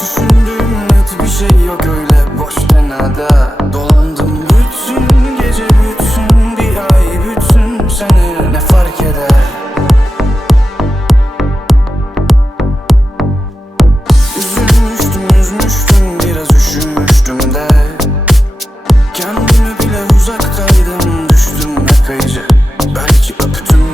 Düşündüğüm net bir şey yok.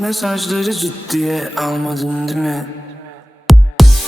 Mesajları ciddiye almadın değil mi?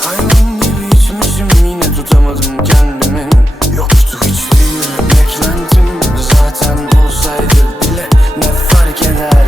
Aynen gibi içmişim yine tutamadım kendimi. Yoktu hiçbir beklentim Zaten olsaydı bile ne fark eder?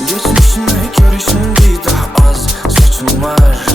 Geçmişime görüşüm bir daha az saçım var.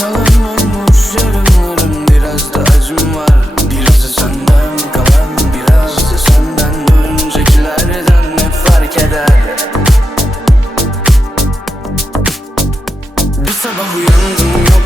Yalan olmuş yarım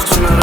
Kusura